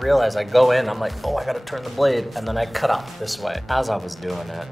realize I go in, I'm like, oh, I gotta turn the blade, and then I cut out this way. As I was doing it,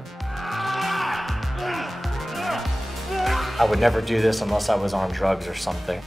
I would never do this unless I was on drugs or something.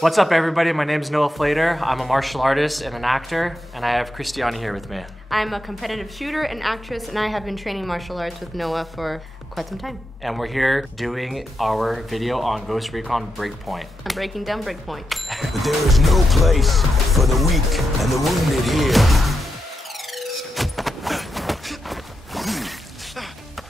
What's up, everybody? My name is Noah Fleder. I'm a martial artist and an actor, and I have Chrystiane here with me. I'm a competitive shooter and actress, and I have been training martial arts with Noah for quite some time. And we're here doing our video on Ghost Recon Breakpoint. I'm breaking down Breakpoint. But there is no place for the weak and the wounded here.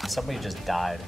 Somebody just died.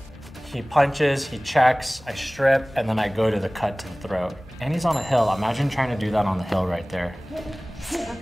He punches, he checks, I strip, and then I go to the cut to the throat. And he's on a hill. Imagine trying to do that on the hill right there.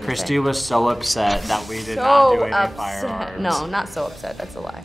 Christy was so upset that we did not do any firearms. No, not so upset. That's a lie.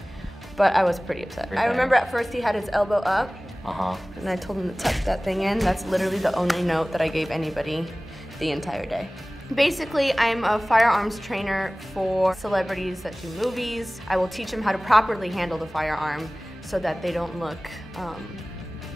But I was pretty upset. I remember at first he had his elbow up, Uh-huh. and I told him to tuck that thing in. That's literally the only note that I gave anybody the entire day. Basically, I'm a firearms trainer for celebrities that do movies. I will teach them how to properly handle the firearm so that they don't look, um,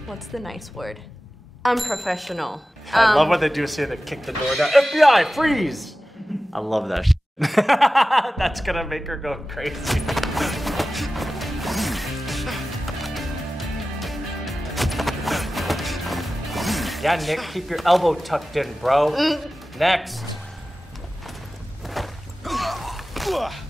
what's the nice word? Unprofessional. I Um, love what they do say they kick the door down. FBI, freeze! I love that. That's gonna make her go crazy. Yeah, Nick, keep your elbow tucked in, bro. Next.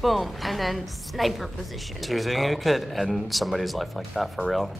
Boom, and then sniper position. Do you think you could end somebody's life like that for real?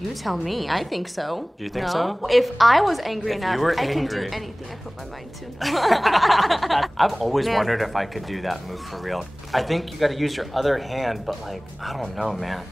You tell me. I think so. Do you think No? so? If I was angry If enough, were I can do anything I put my mind to. I've always Man. wondered if I could do that move for real. I think you gotta use your other hand, but like, I don't know, man.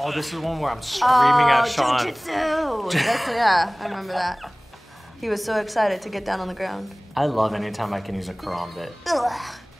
Oh, this is one where I'm screaming at oh, Sean. Jujitsu! That's, yeah, I remember that. He was so excited to get down on the ground. I love anytime I can use a karambit.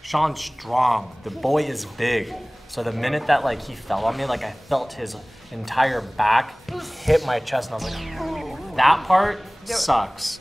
Sean's strong. The boy is big. So the minute that like he fell on me, like I felt his entire back hit my chest, and I was like, that part sucks.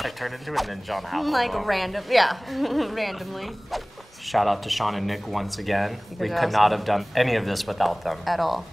I turned into a ninja on of Like random, yeah, randomly Shout out to Sean and Nick once again. We could awesome. not have done any of this without them. at all.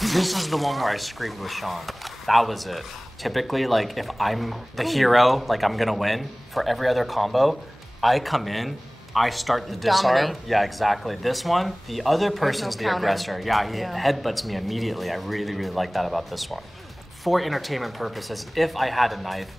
This is the one where I screamed with Sean. That was it. Typically, like if I'm the hero, like I'm gonna win, for every other combo, I come in, I start the disarm. Dominate. Yeah, exactly. This one, the other person's the counter. aggressor. Yeah, he Yeah. headbutts me immediately. I really, really like that about this one. For entertainment purposes, if I had a knife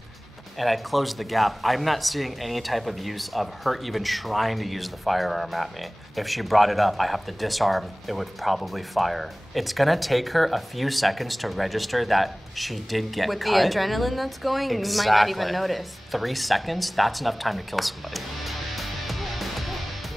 and I closed the gap, I'm not seeing any type of use of her even trying to use the firearm at me. If she brought it up, I have to disarm, it would probably fire. It's gonna take her a few seconds to register that she did get With cut. the adrenaline that's going, you might not even notice. Three seconds, that's enough time to kill somebody.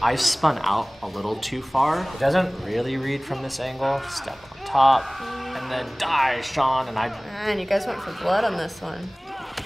I spun out a little too far. It doesn't really read from this angle. Step on top, and then die, Sean. And I, Man, you guys went for blood on this one.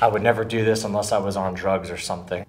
I would never do this unless I was on drugs or something.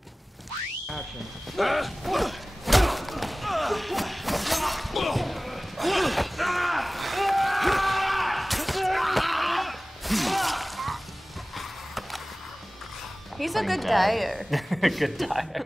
He's a good dead. dyer. Good die.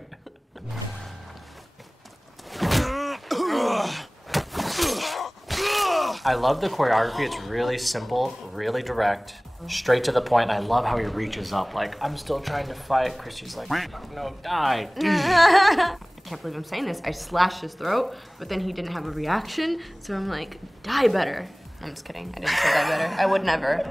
I love the choreography. It's really simple, really direct, straight to the point. I love how he reaches up, like, I'm still trying to fight. Christy's like, no, die. I can't believe I'm saying this. I slashed his throat, but then he didn't have a reaction, so I'm like, die better. I'm just kidding. I didn't say die better. I would never.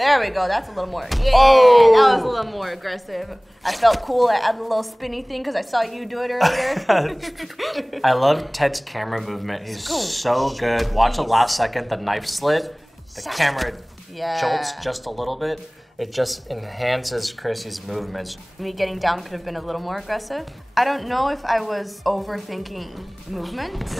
There we go. That's a little more. Yeah, Oh. that was a oh. little more aggressive. I felt cool. I added a little spinny thing because I saw you do it earlier. I love Ted's camera movement. He's so good. Watch the last second, the knife slit. The camera Yeah. jolts just a little bit. It just enhances Chrissy's movements. Me getting down could have been a little more aggressive. I don't know if I was overthinking movements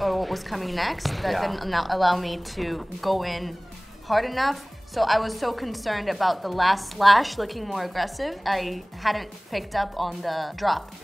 or what was coming next. That Yeah. didn't allow- allow me to go in hard enough. So I was so concerned about the last slash looking more aggressive, I hadn't picked up on the drop.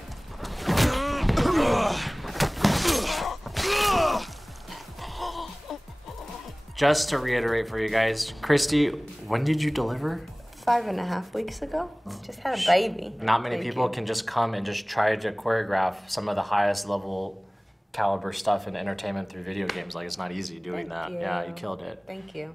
Just to reiterate for you guys, Christy, when did you deliver? Five and a half weeks ago, oh, just had a baby. Not many Thank people you. can just come and just try to choreograph some of the highest level caliber stuff in entertainment through video games. Like it's not easy doing Thank that. Yeah, you you. killed it. Thank you.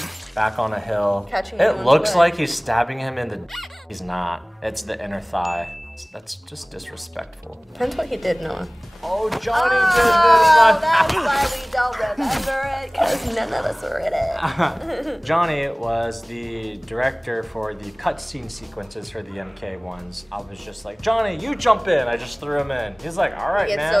Back on a hill. Catching it looks like he's stabbing him in the. He's not. It's the inner thigh. That's just disrespectful. Depends what he did, Noah. Oh, Johnny Oh, that's why we don't remember it, because none of us read it. Johnny was the director for the cutscene sequences for the MK ones. I was just like, Johnny, you jump in. I just threw him in. He's like, all right, He gets man. so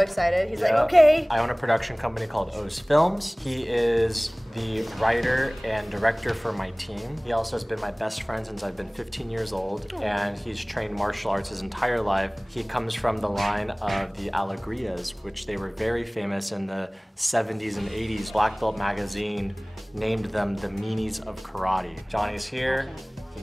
excited. He's like, okay. I own a production company called Osu Films. He is the writer and director for my team. He also has been my best friend since I've been 15 years old, and he's trained martial arts his entire life. He comes from the line of the Alegrias, which they were very famous in the 70s and 80s. Black Belt magazine named them the meanies of karate. Johnny's here. He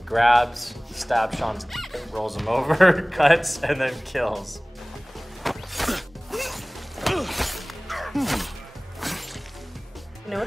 grabs, stabs Sean's, rolls him over, cuts, and then kills.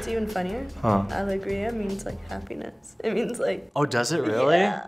You know what's even funnier? Huh. Alegria means like happiness. It means like. Oh, does it really? Yeah.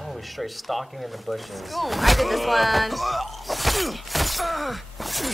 Oh, he's straight stalking in the bushes. Boom, I did this one.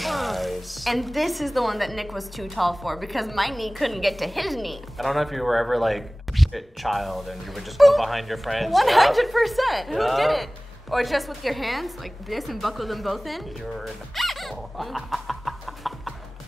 Nice. And this is the one that Nick was too tall for because my knee couldn't get to his knee. I don't know if you were ever like a child and you would just go behind your friends. Hundred percent. Who Yeah. did it? Or just with your hands like this and buckle them both in. You're an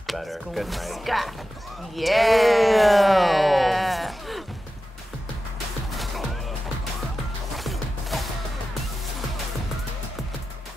Better. Good night. Scott. Yeah.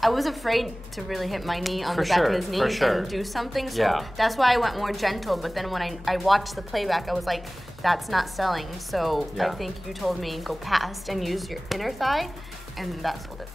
I was afraid to really hit my knee on For the back sure, of his knee for sure. and do something. So Yeah. that's why I went more gentle. But then when I, I watched the playback, I was like, that's not selling. So I think you told me go past and use your inner thigh, and that sold it.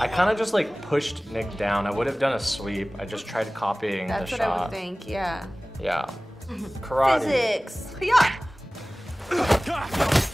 I kind of just like pushed Nick down. I would have done a sweep. I just tried copying That's the what I would think, yeah. Yeah. Karate. Physics. Yeah.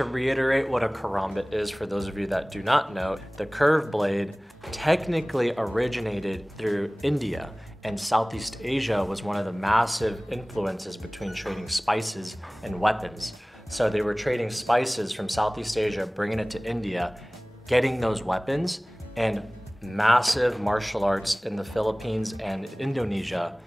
To reiterate what a karambit is for those of you that do not know, the curve blade technically originated through India and Southeast Asia was one of the massive influences between trading spices and weapons. So they were trading spices from Southeast Asia, bringing it to India, getting those weapons, and massive martial arts in the Philippines and Indonesia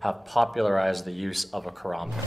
have popularized the use of a karambit.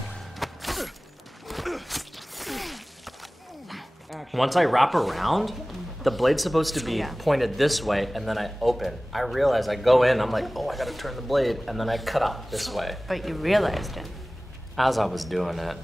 Once I wrap around, the blade's supposed to be Yeah. pointed this way, and then I open. I realize I go in, I'm like, oh, I gotta turn the blade, and then I cut out this way But you realized it. as I was doing it.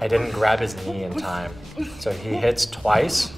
I didn't grab his knee in time, so he hits twice.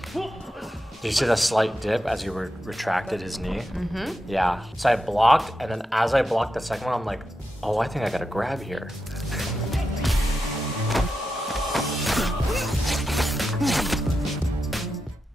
Do you see the slight dip as you re- retracted his knee? Mm-hmm. Yeah. So I blocked, and then as I blocked the second one, I'm like, oh, I think I got a grab here.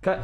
Cut.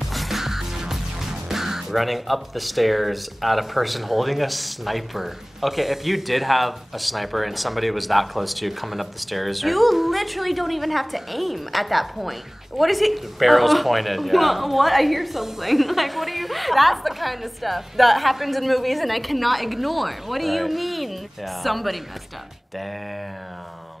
Running up the stairs at a person holding a sniper. Okay, if you did have a sniper and somebody was that close to you coming up the stairs, or You literally don't even have to aim at that point. What is he? The barrel's pointed, yeah. What? I hear something. Like, what do you? That's the kind of stuff that happens in movies and I cannot ignore. What do you mean? Yeah. Somebody messed up. Damn.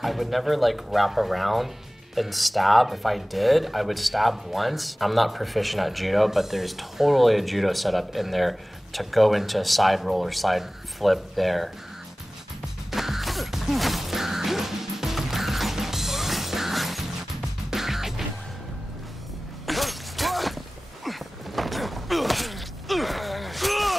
I would never like wrap around and stab. If I did, I would stab once. I'm not proficient at judo, but there's totally a judo setup in there to go into a side roll or side flip there.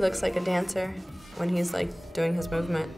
Looks like a dancer when he's like doing his movement.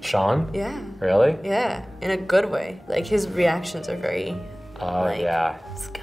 Sean? Yeah. Really? Yeah, in a good way. Like his reactions are very. Oh, like, yeah. Scott.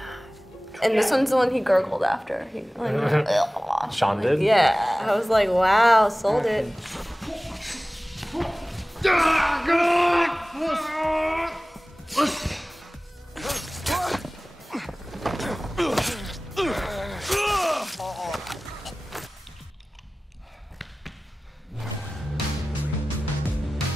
And this one's the one he gurgled after. He, like, ugh. Sean did? yeah, I was like, wow, sold it.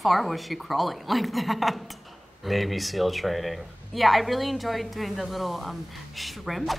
Far was she crawling like that? Maybe SEAL training. Yeah, I really enjoyed doing the little um, shrimp.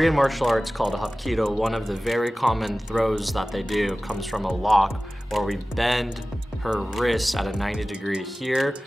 Korean martial arts called Hapkido, one of the very common throws that they do comes from a lock where we bend her wrist at a 90 degree here,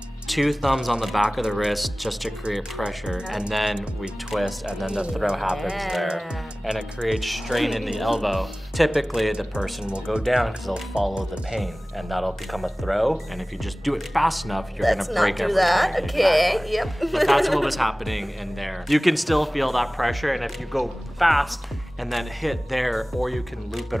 two thumbs on the back of the wrist just to create pressure, and then we twist and then the throw happens there. And it creates strain in the elbow. Typically the person will go down because they'll follow the pain and that'll become a throw. And if you just do it fast enough, you're Let's gonna break not do everything. that. Okay. Yep. But that's what was happening in there. You can still feel that pressure, and if you go fast and then hit there, or you can loop it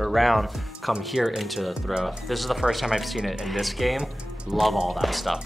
around, come here into the throw. This is the first time I've seen it in this game. Love all that stuff.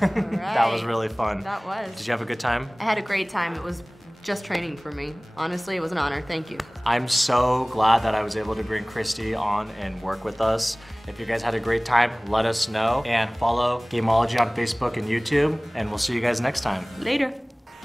That was really fun. That was. Did you have a good time? I had a great time. It was just training for me. Honestly, it was an honor. Thank you. I'm so glad that I was able to bring Christy on and work with us. If you guys had a great time, let us know and follow Gamology on Facebook and YouTube, and we'll see you guys next time. Later.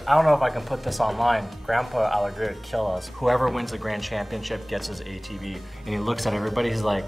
I don't know if I can put this online. Grandpa Alegria would kill us. Whoever wins the grand championship gets his ATV. And he looks at everybody, he's like,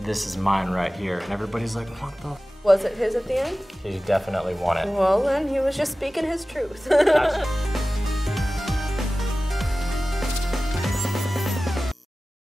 this is mine right here. And everybody's like, what the? Was it his at the end? He definitely won it. Well, then he was just speaking his truth.